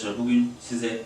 Arkadaşlar bugün size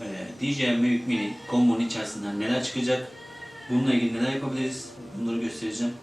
e, DJI Mavic Mini kombonun içerisinden neler çıkacak, bununla ilgili neler yapabiliriz bunları göstereceğim.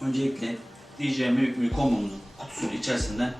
Öncelikle DJI Mavic Mini kombomuzun kutusunun içerisinden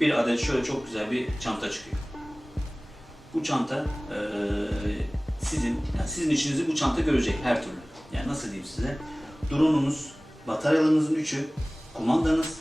bir adet şöyle çok güzel bir çanta çıkıyor. Bu çanta e, sizin yani sizin işinizi bu çanta görecek her türlü. Yani nasıl diyeyim size? Drone'unuz, bataryalarınızın üçü, kumandanız,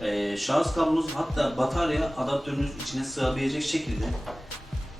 e, şarj kablonuz hatta batarya adaptörünüz içine sığabilecek şekilde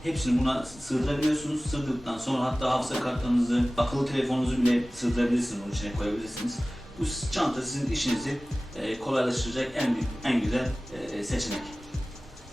hepsini buna sığdırabiliyorsunuz. Sığdırdıktan sonra hatta hafıza kartlarınızı, akıllı telefonunuzu bile sığdırabilirsiniz, bunun içine koyabilirsiniz. Bu çanta sizin işinizi e, kolaylaştıracak en büyük, en güzel e, seçenek.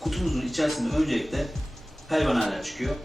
Kutumuzun içerisinde öncelikle pervaneler çıkıyor.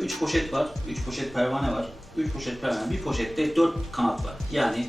3 poşet var, 3 poşet pervane var. 3 poşet pervane, bir poşette 4 kanat var. Yani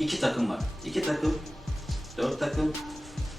2 takım var. 2 takım 4 takım,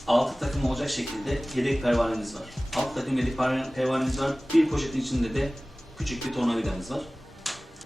6 takım olacak şekilde yedek pervaneniz var. 6 takım yedek pervan- pervaneniz var. Bir poşetin içinde de küçük bir tornavidanız var.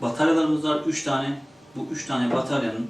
Bataryalarımız var 3 tane. Bu 3 tane bataryanın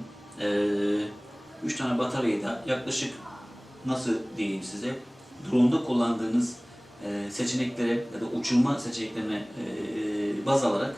3 tane bataryayı da yaklaşık nasıl diyeyim size drone'da kullandığınız e, seçeneklere ya da uçurma seçeneklerine e, baz alarak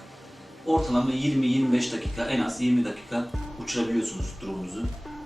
ortalama 20-25 dakika en az 20 dakika uçurabiliyorsunuz drone'unuzu.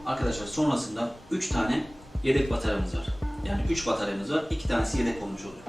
Arkadaşlar sonrasında 3 tane yedek bataryamız var. Yani 3 bataryamız var. 2 tanesi yedek olmuş oluyor.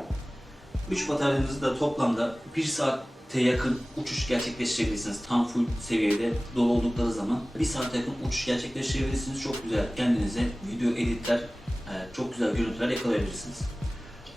3 bataryamızı da toplamda 1 saate yakın uçuş gerçekleştirebilirsiniz. Tam full seviyede dolu oldukları zaman 1 saate yakın uçuş gerçekleştirebilirsiniz. Çok güzel kendinize video editler, e, çok güzel görüntüler yakalayabilirsiniz.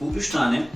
Bu 3 tane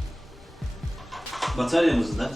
bataryamızı da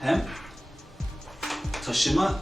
hem taşıma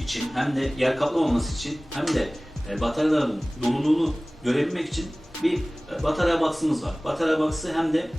için hem de yer kaplamaması için hem de e, bataryaların doluluğunu görebilmek için bir e, batarya box'ımız var. Batarya box'ı hem de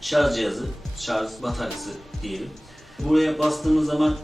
şarj cihazı, şarj bataryası diyelim. Buraya bastığımız zaman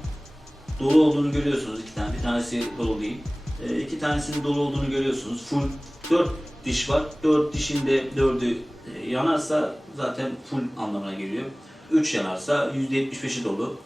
dolu olduğunu görüyorsunuz iki tane. Bir tanesi dolu değil. E, iki tanesinin dolu olduğunu görüyorsunuz. Full 4 diş var. 4 dişin de 4'ü e, yanarsa zaten full anlamına geliyor. 3 yanarsa %75'i dolu.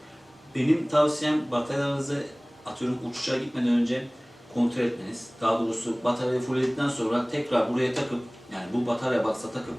Benim tavsiyem bataryalarınızı atıyorum uçuşa gitmeden önce kontrol etmeniz. Daha doğrusu bataryayı fullledikten sonra tekrar buraya takıp yani bu batarya box'a takıp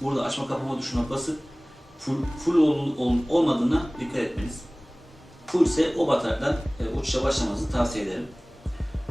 burada açma kapama tuşuna basıp full, full ol, ol- olmadığına dikkat etmeniz. Full ise o bataryadan e, uçuşa başlamanızı tavsiye ederim.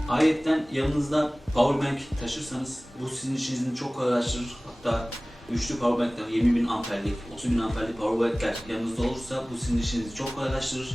Ayetten yanınızda powerbank taşırsanız bu sizin işinizi çok kolaylaştırır. Hatta güçlü powerbankler 20.000 amperlik, 30.000 amperlik powerbankler yanınızda olursa bu sizin işinizi çok kolaylaştırır.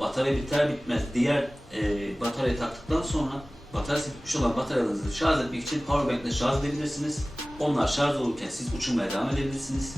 Batarya biter bitmez diğer e, bataryayı taktıktan sonra bataryası bitmiş olan bataryalarınızı şarj etmek için powerbank ile şarj edebilirsiniz. Onlar şarj olurken siz uçurmaya devam edebilirsiniz.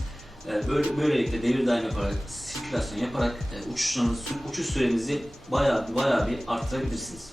E, böyle böylelikle devir daim yaparak, sirkülasyon yaparak e, uçuşlarınız, uçuş sürenizi bayağı bayağı bir arttırabilirsiniz.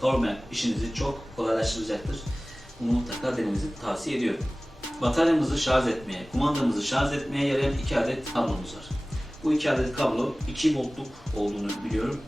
Powerbank işinizi çok kolaylaştıracaktır. Bunu mutlaka denemenizi tavsiye ediyorum. Bataryamızı şarj etmeye, kumandamızı şarj etmeye yarayan iki adet kablomuz var. Bu iki adet kablo 2 voltluk olduğunu biliyorum.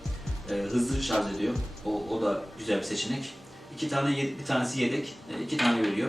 Ee, hızlı şarj ediyor. O, o da güzel bir seçenek. İki tane bir tanesi yedek, e, iki tane veriyor.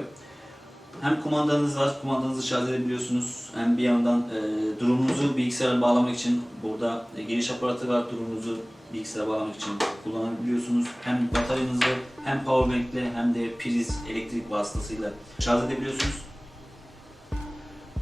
Hem kumandanız var, kumandanızı şarj edebiliyorsunuz. Hem bir yandan e, drone'unuzu bilgisayara bağlamak için burada e, giriş aparatı var. Drone'unuzu bilgisayara bağlamak için kullanabiliyorsunuz. Hem bataryanızı hem powerbank'le hem de priz elektrik vasıtasıyla şarj edebiliyorsunuz.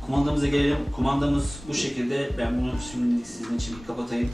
Kumandamıza gelelim. Kumandamız bu şekilde. Ben bunu şimdilik sizin için bir kapatayım.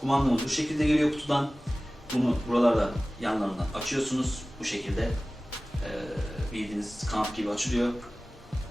Kumandamız bu şekilde geliyor kutudan. Bunu buralarda yanlarından açıyorsunuz. Bu şekilde ee, bildiğiniz kanat gibi açılıyor.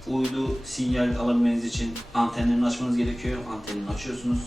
Uydu sinyal alabilmeniz için antenlerini açmanız gerekiyor. Antenini açıyorsunuz.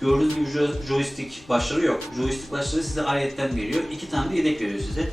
Gördüğünüz gibi jo- joystick başları yok. Joystick başları size ayetten veriyor. İki tane de yedek veriyor size.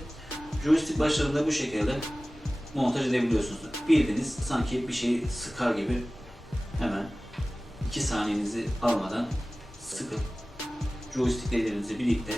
Joystick başlarını da bu şekilde montaj edebiliyorsunuz. Bildiğiniz sanki bir şeyi sıkar gibi hemen 2 saniyenizi almadan sıkıp joysticklerinizle birlikte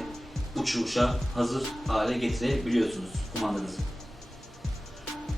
uçuşa hazır hale getirebiliyorsunuz kumandanızı.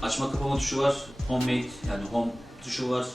Açma kapama tuşu var. Homemade yani home tuşu var.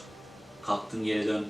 Kalktın geri dön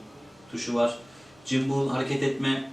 tuşu var. Gimbal hareket etme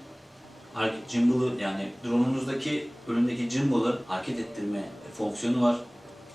gimbal'ı yani drone'unuzdaki önündeki gimbal'ı hareket ettirme fonksiyonu var.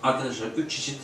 Arkadaşlar 3 çeşit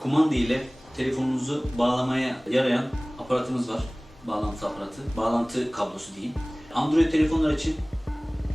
kumanda ile telefonunuzu bağlamaya yarayan aparatımız var. Bağlantı aparatı. Bağlantı kablosu diyeyim. Android telefonlar için,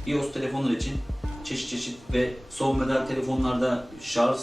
iOS telefonlar için çeşit çeşit ve son model telefonlarda şarj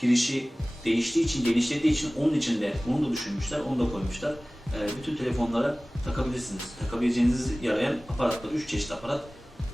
girişi değiştiği için, genişlediği için onun için de bunu da düşünmüşler, onu da koymuşlar. Ee, bütün telefonlara takabilirsiniz. Takabileceğiniz yarayan aparatlar, 3 çeşit aparat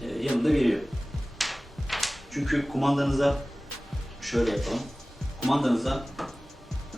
e, yanında veriyor. Çünkü kumandanıza şöyle yapalım. Kumandanıza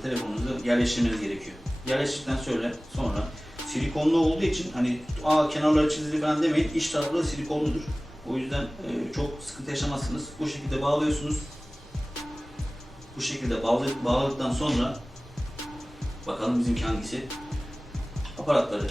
telefonunuzu yerleştirmeniz gerekiyor. Yerleştirdikten sonra sonra silikonlu olduğu için hani aa kenarları çizildi falan demeyin. İç tarafları silikonludur. O yüzden e, çok sıkıntı yaşamazsınız. Bu şekilde bağlıyorsunuz. Bu şekilde bağlı, bağladıktan sonra bakalım bizimki hangisi? Aparatları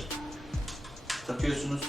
takıyorsunuz.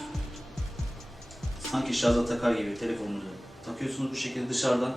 Sanki şarja takar gibi telefonunuzu takıyorsunuz bu şekilde dışarıdan.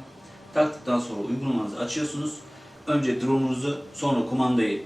Taktıktan sonra uygulamanızı açıyorsunuz. Önce drone'unuzu sonra kumandayı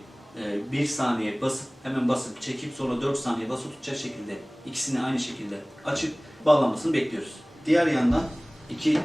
1 saniye basıp hemen basıp çekip sonra 4 saniye basıp tutacak şekilde ikisini aynı şekilde açıp bağlanmasını bekliyoruz. Diğer yandan iki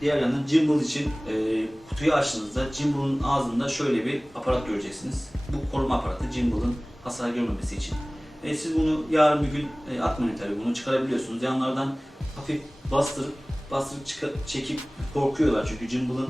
diğer yandan gimbal için e, kutuyu açtığınızda gimbal'ın ağzında şöyle bir aparat göreceksiniz. Bu koruma aparatı gimbal'ın hasar görmemesi için. E, siz bunu yarın bir gün e, atmayın tabii bunu çıkarabiliyorsunuz. Yanlardan hafif bastırıp bastırıp çekip korkuyorlar çünkü gimbal'ın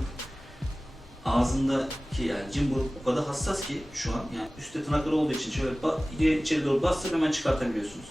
ağzındaki yani gimbal o kadar hassas ki şu an yani üstte tırnakları olduğu için şöyle içeri doğru bastırıp hemen çıkartabiliyorsunuz.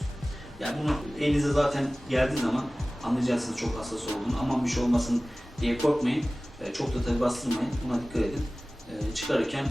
Yani bunu elinize zaten geldiği zaman anlayacaksınız çok hassas olduğunu. Aman bir şey olmasın diye korkmayın. E, çok da tabi bastırmayın. Buna dikkat edin. E, çıkarırken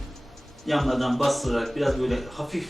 yanlardan bastırarak biraz böyle hafif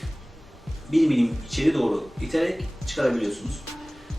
bir milim içeri doğru iterek çıkarabiliyorsunuz.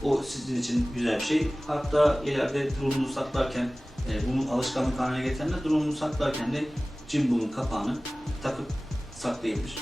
O sizin için güzel bir şey. Hatta ileride drone'unuzu saklarken e, bunu alışkanlık haline getirenler drone'unu saklarken de gimbal'ın kapağını takıp saklayabilir.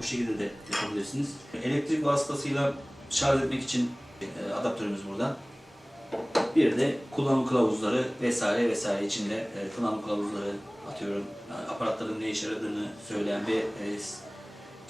O şekilde de yapabilirsiniz. Elektrik vasıtasıyla şarj etmek için e, adaptörümüz burada. Bir de kullanım kılavuzları vesaire vesaire içinde e, kullanım kılavuzları atıyorum e, aparatların ne işe yaradığını söyleyen bir e,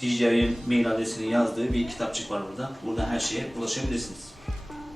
DJI'nin mail adresini yazdığı bir kitapçık var burada. Buradan her şeye ulaşabilirsiniz.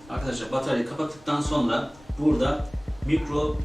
Arkadaşlar bataryayı kapattıktan sonra burada mikro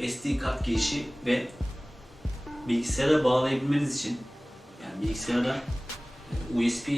e, SD kart girişi ve bilgisayara bağlayabilmeniz için yani bilgisayara e, USB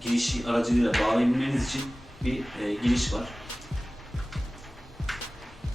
girişi aracılığıyla bağlayabilmeniz için bir e, giriş var.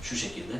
Şu şekilde.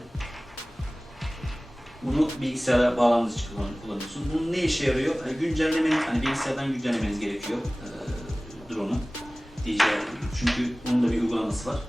Bunu bilgisayara bağlamamız için kullan- kullanıyorsun. Bunun ne işe yarıyor? Hani güncelleme, hani bilgisayardan güncellemeniz gerekiyor e, drone'u. DJI. Çünkü onun da bir uygulaması var.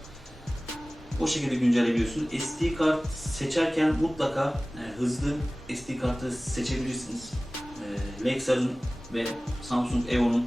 O şekilde güncelleyebiliyorsunuz. SD kart seçerken mutlaka e, hızlı SD kartı seçebilirsiniz. E, Lexar'ın ve Samsung EVO'nun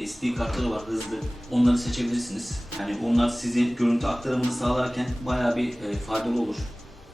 e, SD kartları var hızlı. Onları seçebilirsiniz. Yani onlar sizin görüntü aktarımını sağlarken bayağı bir e, faydalı olur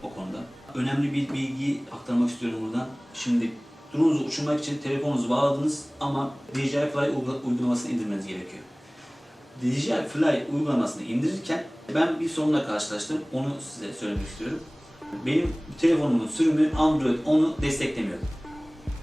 o konuda. Önemli bir bilgi aktarmak istiyorum buradan. Şimdi drone'unuzu uçurmak için telefonunuzu bağladınız ama DJI Fly uygula- uygulamasını indirmeniz gerekiyor. DJI Fly uygulamasını indirirken ben bir sorunla karşılaştım. Onu size söylemek istiyorum. Benim telefonumun sürümü Android 10'u desteklemiyor.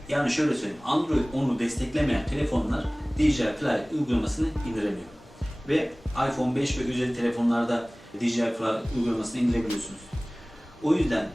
Yani şöyle söyleyeyim. Android 10'u desteklemeyen telefonlar DJI Fly uygulamasını indiremiyor. Ve iPhone 5 ve üzeri telefonlarda DJI Fly uygulamasını indirebiliyorsunuz. O yüzden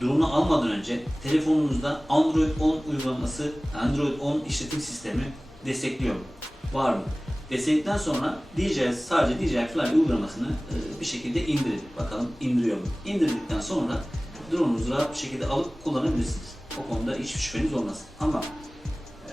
drone'u almadan önce telefonunuzda Android 10 uygulaması, Android 10 işletim sistemi destekliyor mu? Var mı? Destekledikten sonra DJI sadece DJI Fly uygulamasını e, bir şekilde indirin. Bakalım indiriyor mu? İndirdikten sonra drone'unuzu rahat bir şekilde alıp kullanabilirsiniz. O konuda hiçbir şüpheniz olmaz. Ama e,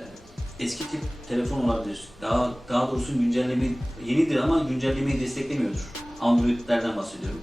eski tip telefon olabilir. Daha daha doğrusu güncelleme yenidir ama güncellemeyi desteklemiyordur. Android'lerden bahsediyorum.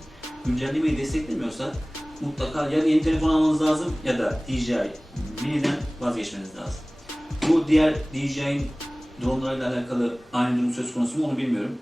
Güncellemeyi desteklemiyorsa mutlaka ya yeni telefon almanız lazım ya da DJI Mini'den vazgeçmeniz lazım. Bu diğer DJI'nin dronlarla alakalı aynı durum söz konusu mu onu bilmiyorum.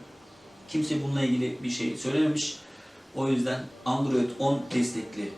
Kimse bununla ilgili bir şey söylememiş. O yüzden Android 10 destekli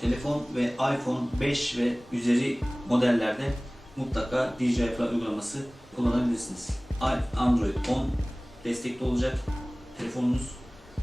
telefon ve iPhone 5 ve üzeri modellerde mutlaka DJI Fly uygulaması kullanabilirsiniz. Android 10 destekli olacak telefonunuz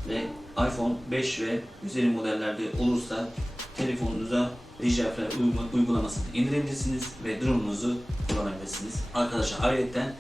ve iPhone 5 ve üzeri modellerde olursa telefonunuza Uygula- uygulamasını indirebilirsiniz ve drone'unuzu kullanabilirsiniz. Arkadaşlar ayrıca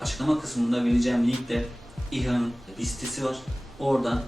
açıklama kısmında vereceğim linkte İHA'nın bir sitesi var. Oradan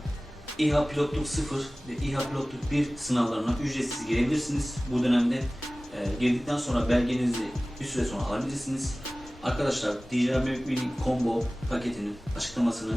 İHA Pilotluk 0 ve İHA Pilotluk 1 sınavlarına ücretsiz girebilirsiniz. Bu dönemde e, girdikten sonra belgenizi bir süre sonra alabilirsiniz. Arkadaşlar DJI Mavic Mini Combo paketinin açıklamasını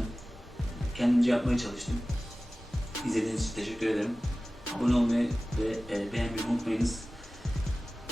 kendimce yapmaya çalıştım. İzlediğiniz için teşekkür ederim. Abone olmayı ve e, beğenmeyi unutmayınız.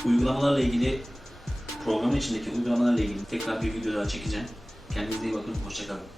uygulamalarla ilgili programın içindeki uygulamalarla ilgili tekrar bir video daha çekeceğim. Kendinize iyi bakın. Hoşçakalın.